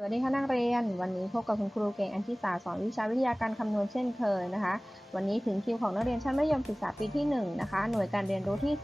สวัสดีค่ะนักเรียน วันนี้พบกับคุณครูเก่งอันชิสาสอนวิชาวิทยาการคำนวณเช่นเคยนะคะ วันนี้ถึงคิวของนักเรียนชั้นมัธยมศึกษาปีที่1นะคะหน่วยการเรียนรู้ที่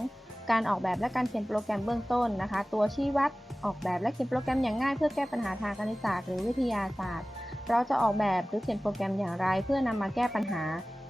2 การออกแบบและการเขียนโปรแกรมเบื้องต้นนะคะ ตัวชี้วัดออกแบบและเขียนโปรแกรมอย่างง่ายเพื่อแก้ปัญหาทางคณิตศาสตร์หรือวิทยาศาสตร์ เราจะออกแบบหรือเขียนโปรแกรมอย่างไร เพื่อนำมาแก้ปัญหา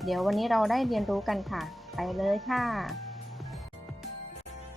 เดี๋ยววันนี้เราได้เรียนรู้กันค่ะ ไปเลยค่ะ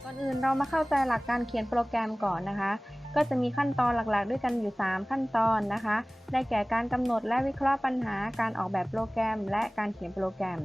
ก่อนอื่นเรามาเข้าใจหลักการเขียนโปรแกรมก่อนนะคะ ก็จะมีขั้นตอนหลักๆ ด้วยกันอยู่ 3 ขั้นตอนนะคะ ได้แก่การกำหนดและวิเคราะห์ปัญหา การออกแบบโปรแกรม และการเขียนโปรแกรม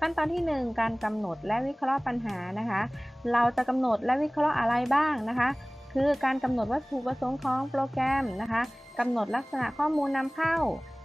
ขั้นตอนที่ 1 การกำหนดและวิเคราะห์ปัญหานะคะ เราจะกำหนดและวิเคราะห์อะไรบ้างนะคะ คือการกำหนดวัตถุประสงค์ของโปรแกรมนะคะกำหนดลักษณะข้อมูลนำเข้า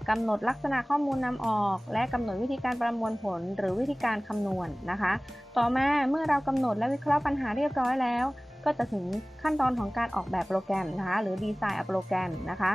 กำหนดลักษณะข้อมูลนำออก และกำหนดวิธีการประมวลผล หรือวิธีการคำนวณนะคะ ต่อมาเมื่อเรากำหนดและวิเคราะห์ปัญหาเรียบร้อยแล้ว ก็จะถึงขั้นตอนของการออกแบบโปรแกรมนะคะหรือดีไซน์โปรแกรมนะคะ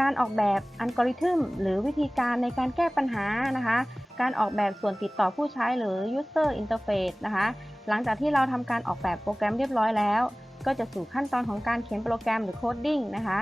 การออกแบบอัลกอริทึมหรือวิธีการในการแก้ปัญหานะคะ การออกแบบส่วนติดต่อผู้ใช้หรือ user interface นะคะ หลังจากที่เราทำการออกแบบโปรแกรมเรียบร้อยแล้ว ก็จะสู่ขั้นตอนของการเขียนโปรแกรมหรือโคดดิ้งนะคะ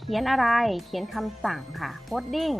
เขียนอะไร เขียนคำสั่งค่ะโคดดิ้ง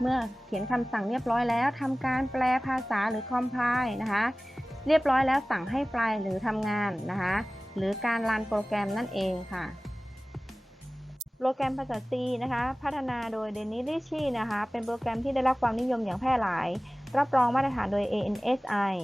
เมื่อเขียนคำสั่งเรียบร้อยแล้วทำการแปลภาษาหรือ compile นะคะ เรียบร้อยแล้วสั่งให้ไฟล์หรือทำงานนะคะ หรือการรันโปรแกรมนั่นเองค่ะ โปรแกรมภาษา C นะคะ พัฒนาโดยเดนิสริชีนะคะ เป็นโปรแกรมที่ได้รับความนิยมอย่างแพร่หลาย รับรองมาตรฐานโดย ANSI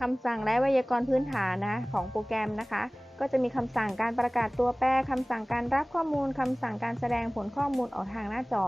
คำสั่งและไวยากรณ์พื้นฐานนะของโปรแกรมนะคะ ก็จะมีคำสั่งการประกาศตัวแปรคำสั่งการรับข้อมูลคำสั่งการแสดงผลข้อมูลออกทางหน้าจอ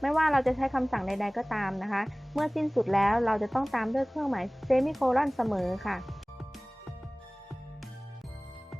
ไม่ว่าเราจะใช้คำสั่งใด ๆ ก็ตามนะคะ เมื่อสิ้นสุดแล้วเราจะต้องตามด้วยเครื่องหมายเซมิโคลอนเสมอค่ะ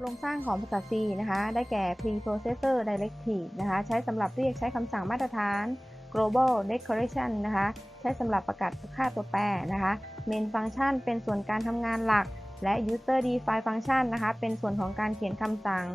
โครงสร้างของภาษา C นะคะ ได้แก่ preprocessor directive นะคะ ใช้สำหรับเรียกใช้คำสั่งมาตรฐาน global declaration นะคะ ใช้สำหรับประกาศค่าตัวแปรนะคะ main function เป็นส่วนการทำงานหลัก และ user Defined function นะคะ เป็นส่วนของการเขียนคำสั่ง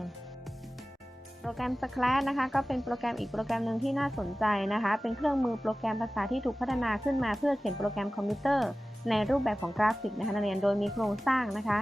โปรแกรม Scratch นะคะ ก็เป็นโปรแกรมอีกโปรแกรมหนึ่งที่น่าสนใจนะคะ เป็นเครื่องมือโปรแกรมภาษาที่ถูกพัฒนาขึ้นมาเพื่อเขียนโปรแกรมคอมพิวเตอร์ ในรูปแบบของกราฟิกนะคะนักเรียนโดยมีโครงสร้างนะคะ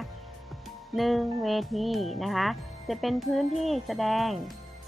1. เวทีนะคะ จะเป็นพื้นที่แสดง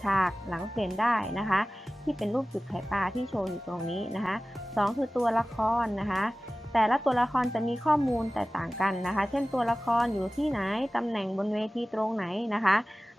ฉากหลังเปลี่ยนได้นะคะ ที่เป็นรูปจุดไข่ปลาที่โชว์อยู่ตรงนี้นะคะ2คือตัวละครนะคะ แต่ละตัวละครจะมีข้อมูลแตกต่างกันนะคะ เช่นตัวละครอยู่ที่ไหนตำแหน่งบนเวทีตรงไหนนะคะ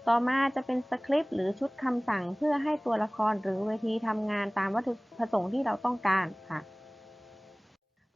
ต่อมาจะเป็นสคริปต์หรือชุดคำสั่งเพื่อให้ตัวละครหรือเวทีทำงานตามวัตถุประสงค์ที่เราต้องการค่ะ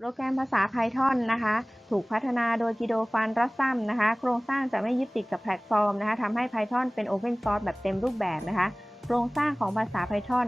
โปรแกรมภาษา Python นะคะ ถูกพัฒนาโดยกิโดฟันรัสซัมนะคะ โครงสร้างจะไม่ยึดติดกับแพลตฟอร์มนะคะทำให้ Python เป็น Open Source แบบเต็มรูปแบบนะคะ โครงสร้างของภาษา Python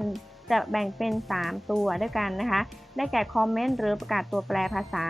จะแบ่งเป็น 3 ตัวด้วยกันนะคะ ได้แก่คอมเมนต์หรือประกาศตัวแปรภาษา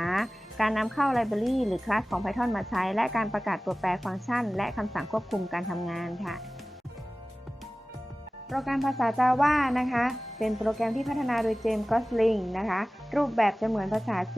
การนำเข้าไลบรารีหรือคลาสของ Python มาใช้ และการประกาศตัวแปรฟังก์ชัน และคำสั่งควบคุมการทำงานค่ะ โปรแกรมภาษา Java นะคะ เป็นโปรแกรมที่พัฒนาโดยเจมส์กอสลิงนะคะ รูปแบบจะเหมือนภาษา C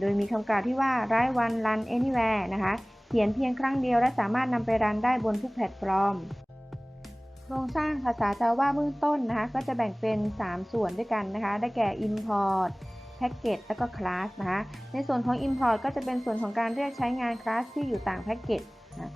โดยมีคำกล่าวที่ว่า write one run anywhere นะคะ เขียนเพียงครั้งเดียวและสามารถนำไปรันได้บนทุกแพลตฟอร์ม โครงสร้างภาษา Java เบื้องต้นนะคะ ก็จะแบ่งเป็น 3 ส่วนด้วยกันนะคะ ได้แก่ import package แล้วก็ class นะคะ ในส่วนของ import ก็จะเป็นส่วนของการเรียกใช้งาน class ที่อยู่ต่าง package นะ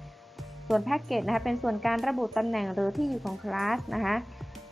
ส่วน package นะคะเป็นส่วนการระบุตำแหน่งหรือที่อยู่ของ class นะคะ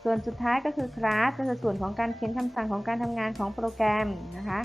ส่วนสุดท้ายก็คือ class ก็คือส่วนของการเขียนคำสั่งของการทำงานของโปรแกรมนะคะ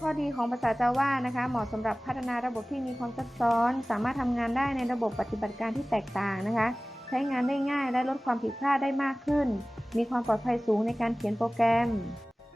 ข้อดีของภาษา Java นะคะเหมาะสำหรับพัฒนาระบบที่มีความซับซ้อน สามารถทำงานได้ในระบบปฏิบัติการที่แตกต่างนะคะ ใช้งานได้ง่ายและลดความผิดพลาดได้มากขึ้น มีความปลอดภัยสูงในการเขียนโปรแกรม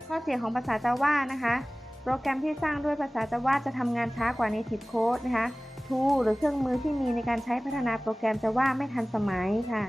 ข้อเสียของภาษา Java นะคะ โปรแกรมที่สร้างด้วยภาษา Java จะทำงานช้ากว่า Native Code นะคะ tool หรือเครื่องมือที่มีในการใช้พัฒนาโปรแกรม Java ไม่ทันสมัยค่ะ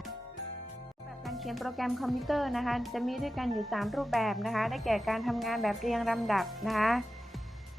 แบบการเขียนโปรแกรมคอมพิวเตอร์นะคะ จะมีด้วยกันอยู่ 3 รูปแบบนะคะ ได้แก่การทำงานแบบเรียงลำดับนะคะ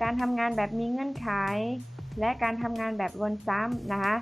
การทำงานแบบมีเงื่อนไข และการทำงานแบบวนซ้ำนะคะ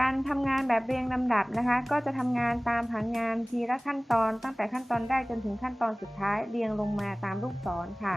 การทำงานแบบเรียงลำดับนะคะ ก็จะทำงานตามผังงานทีละขั้นตอนตั้งแต่ขั้นตอนแรกจนถึงขั้นตอนสุดท้ายเรียงลงมาตามลูกศรค่ะ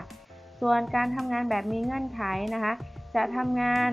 ส่วนการทำงานแบบมีเงื่อนไขนะคะ จะทำงาน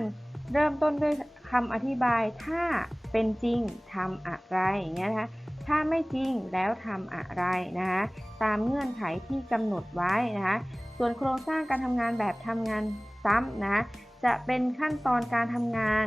เริ่มต้นด้วย คำอธิบายถ้าเป็นจริงทำอะไรอย่างเงี้ยนะคะถ้าไม่จริงแล้วทำอะไรนะคะตามเงื่อนไขที่กำหนดไว้นะคะส่วนโครงสร้างการทำงานแบบทำงานซ้ำนะจะเป็นขั้นตอนการทำงาน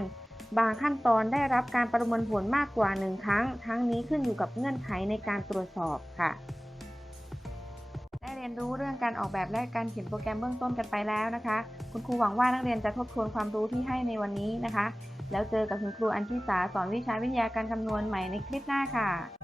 บางขั้นตอนได้รับการประมวลผลมากกว่า 1 ครั้ง ทั้งนี้ขึ้นอยู่กับเงื่อนไขในการตรวจสอบค่ะ ได้เรียนรู้เรื่องการออกแบบและการเขียนโปรแกรมเบื้องต้นกันไปแล้วนะคะ คุณครูหวังว่านักเรียนจะทบทวนความรู้ที่ให้ในวันนี้นะคะ แล้วเจอกับคุณครูอัญชิสาสอนวิชาวิทยาการคำนวณใหม่ในคลิปหน้าค่ะ